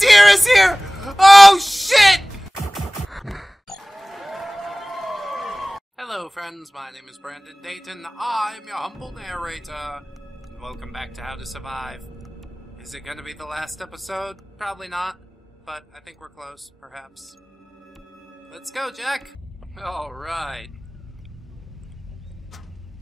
Frontier is here! Oh shit! Hello friends, my name is Brandon Dayton. I'm your humble narrator. Welcome back to How to Survive. Is it gonna be the last episode? Probably not, but I think we're close, perhaps. Let's go, Jack! Alright.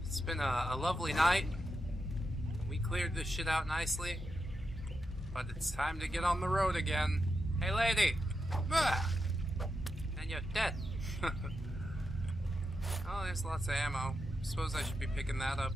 It's been a, a lovely night. We cleared this shit out nicely. But it's time to get on the road again. Hey, lady! And you're dead. oh, there's lots of ammo. I suppose I should be picking that up.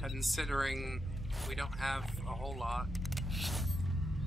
Considering we don't have a whole lot.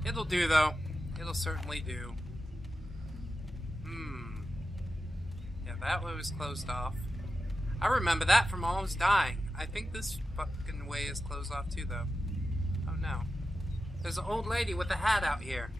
It'll do, though. It'll certainly do. Hmm. Yeah, that way was closed off. I remember that from almost dying. I think this fucking way is closed off too, though. Oh no. There's an old lady with a hat out here.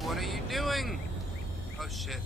What are you doing? Oh shit.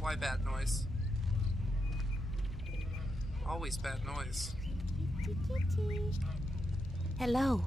Why bad noise? Always bad noise. Hello.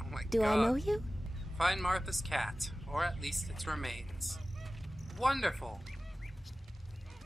Oh my Do god. I know you? Find Martha's cat, or at least its remains. Wonderful.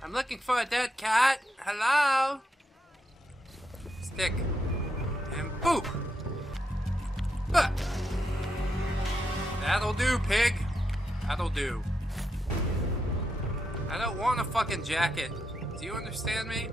I'm looking for a dead cat. Hello? Stick. And boop. That'll do, pig. That'll do. I don't want a fucking jacket. Do you understand me?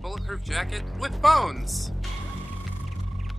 Bulletproof jacket with bones.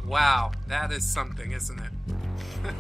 Wow, that is something, isn't it?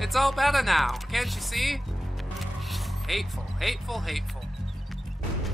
it's all better now, can't you see? Hateful, hateful, hateful.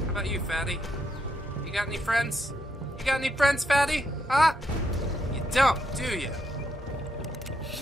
How about you, fatty? You got any friends? You got any friends, fatty? Huh? You don't, do you?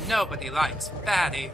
Nobody likes fatty.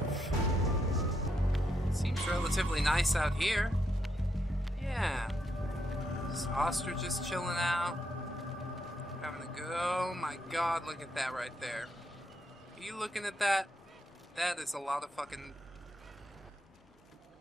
Seems relatively nice out here. Yeah. Ostrich is chilling out. Having a good. Oh my god, look at that right there. Are you looking at that? That is a lot of fucking.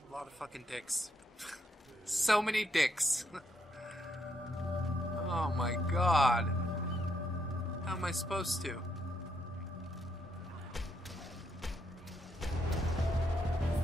A lot of fucking dicks. so many dicks. oh my god. How am I supposed to?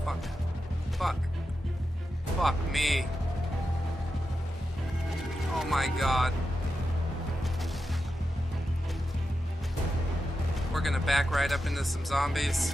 Fuck. Fuck. Fuck me. Oh my god. We're gonna back right up into some zombies.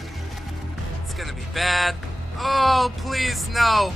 It's gonna be bad. Oh, please, no.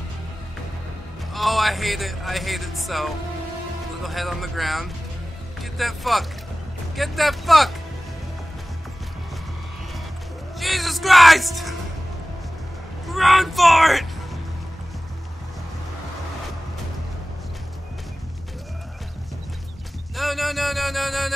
Oh, I hate it. I hate it so. Little head on the ground. Get that fuck. Get that fuck. Jesus Christ!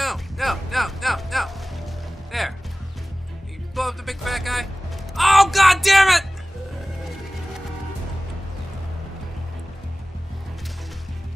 No, no, no, no, no. There. You blow up the big fat guy. Oh, god damn it!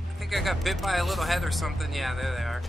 I think I got bit by a little head or something. Yeah, there they are.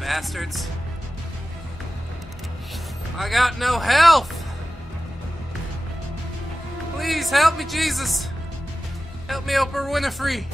Bastards. I got no health! Please help me, Jesus! Help me, Oprah Winfrey!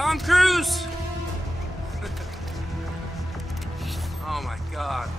Tom Cruise! oh my god.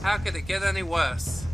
How could it get any worse?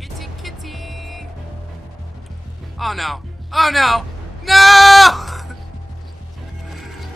Kitty, kitty! Oh no! Oh no! No!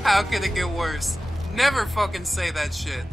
How could it get worse? Never fucking say that shit.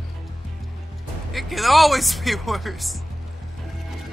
It can always be worse.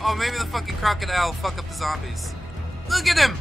Oh, maybe the fucking crocodile will fuck up the zombies. Look at him!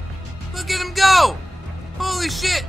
Look at him go! Holy shit!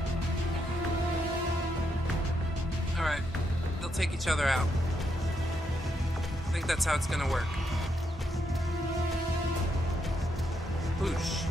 Alright. They'll take each other out. I think that's how it's gonna work. Whoosh.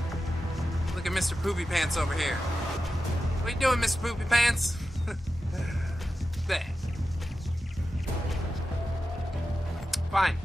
Look at Mr. Poopy Pants over here. What are you doing, Mr. Poopy Pants? there. Fine.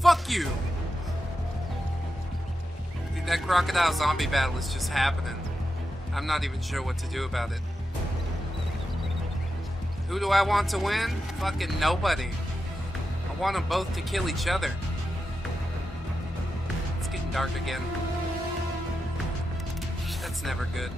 Fuck you! That crocodile zombie battle is just happening. I'm not even sure what to do about it. Who do I want to win? Fucking nobody. I want them both to kill each other. It's getting dark again. That's never good.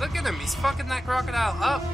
Look at him, he's fucking that crocodile up.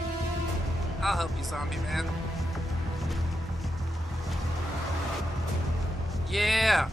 I'll help you, zombie man. Yeah!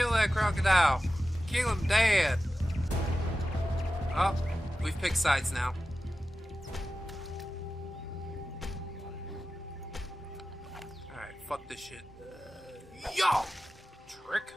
Kill that crocodile. Kill him dead. Oh, we've picked sides now. Alright, fuck this shit. Yo! Trick.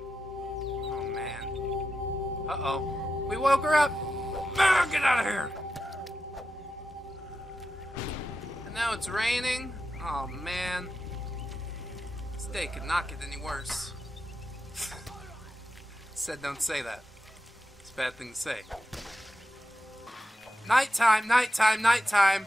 Oh, man. Uh-oh. We woke her up! Ah, get out of here! And now it's raining. Oh, man. Day could not get any worse. Said don't say that. It's a bad thing to say. Nighttime, nighttime, nighttime.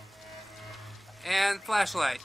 And flashlight.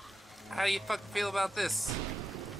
How do you fucking feel about this?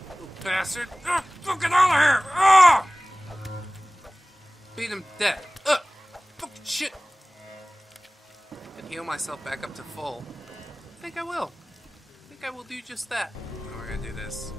Little bastard. Ah, fucking out of here! Ah! Beat him dead. Ugh! Fucking shit! And heal myself back up to full. I think I will. I think I will do just that. And we're gonna do this.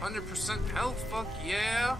100% health, fuck yeah!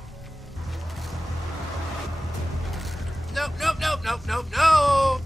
Nope, nope, nope, nope, nope, no!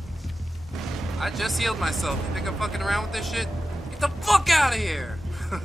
I just healed myself. You think I'm fucking around with this shit? Get the fuck out of here!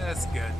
That's good.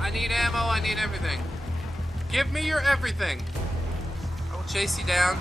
I need ammo, I need everything. Give me your everything! I will chase you down.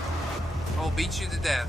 I will beat you to death.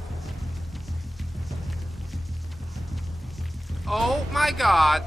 Oh my god!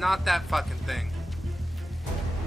Not that fucking thing.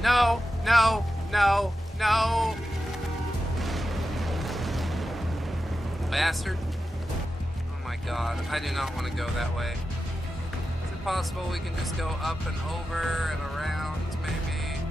No, no, no, no! Bastard. Oh my god, I do not want to go that way. Is it possible we can just go up and over and around, maybe?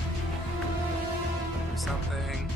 Or something.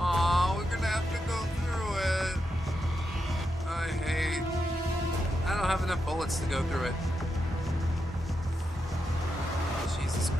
Aw, we're gonna have to go through it. I hate... I don't have enough bullets to go through it.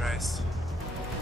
Christ.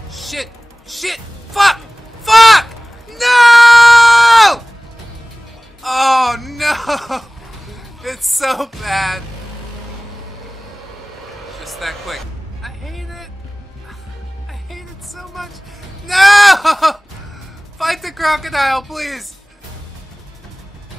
Shit! Shit! Fuck! Fuck! No! Oh no! It's so bad. Just that quick. I hate it. I hate it so much. No! Fight the crocodile, please.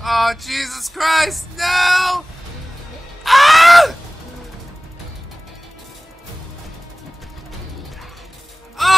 Oh, Jesus Christ, no!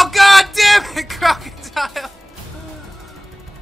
Oh, god damn it, crocodile!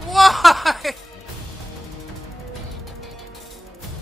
Why?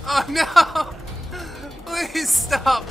Oh no! Please stop!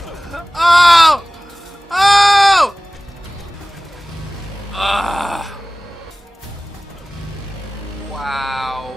Oh! Oh! Ah! Wow.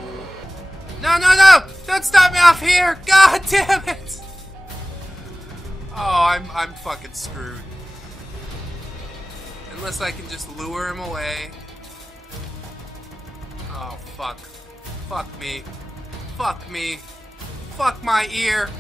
No, no, no! Don't stop me off here! God damn it! Oh, I'm I'm fucking screwed. Unless I can just lure him away. Oh, fuck. Fuck me. Fuck me. Fuck my ear.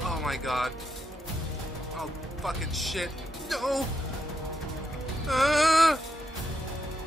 Oh my god. Oh, fucking shit. No! Uh,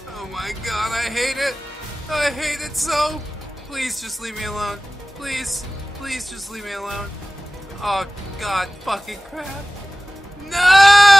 oh my god, I hate it. I hate it so. Please just leave me alone. Please, please just leave me alone. Oh god, fucking crap. No! No!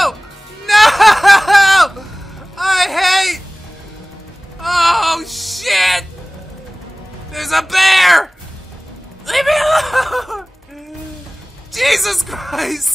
Jesus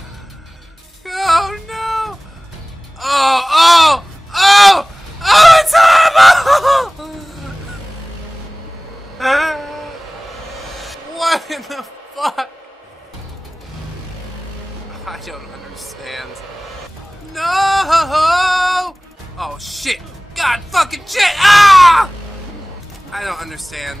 understand.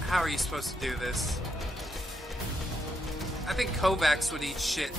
How are you supposed to do this? I think Kovacs would eat shit.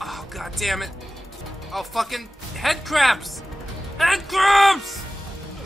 Oh god damn it. Oh fucking head crabs! Head crabs!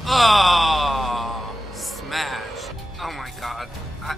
Oh smash. Oh my god. I,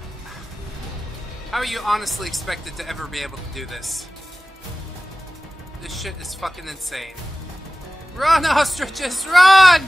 how are you honestly expected to ever be able to do this? This shit is fucking insane. Run, ostriches, run!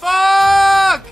Fuck!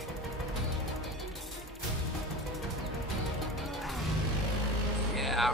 Yeah.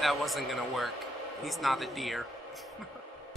That wasn't gonna work. He's not a deer.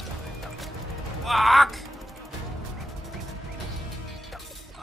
Fuck!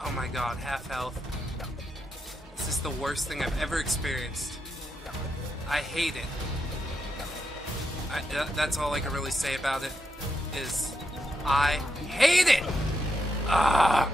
Oh my god, half health. This is the worst thing I've ever experienced. I hate it. I, uh, that's all I can really say about it, is I hate it. Ah!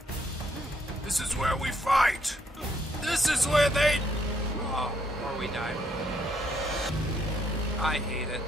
This is where we fight. This is where they. Oh, or we die. I hate it.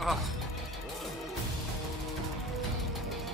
Ugh.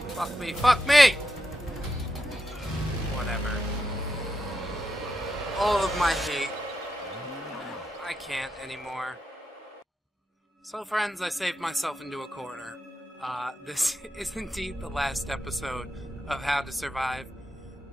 Fuck me, fuck me! Whatever. All of my hate. I can't anymore. So friends, I saved myself into a corner. Uh, this is indeed the last episode of How to Survive.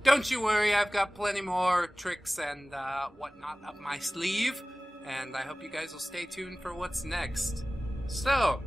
Don't you worry, I've got plenty more tricks and uh, whatnot up my sleeve, and I hope you guys will stay tuned for what's next. So,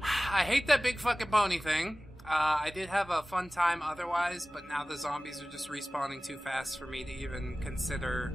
I hate that big fucking pony thing. Uh, I did have a fun time otherwise, but now the zombies are just respawning too fast for me to even consider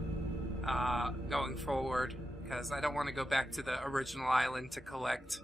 uh, going forward, because I don't want to go back to the original island to collect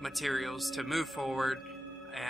materials to move forward,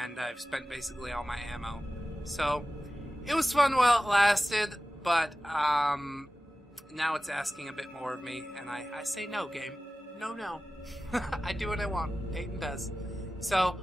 and I've spent basically all my ammo. So, it was fun while it lasted, but um, now it's asking a bit more of me, and I, I say no, game. No, no. I do what I want. Dayton does. So,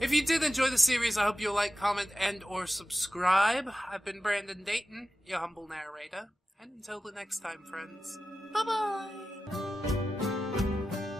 if you did enjoy the series, I hope you'll like, comment, and or subscribe. I've been Brandon Dayton, your humble narrator. And until the next time, friends, bye-bye!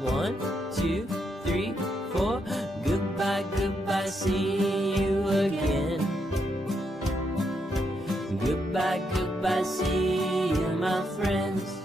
One, two, three, four. Goodbye, goodbye, see you again. Goodbye, goodbye, see you, my friends.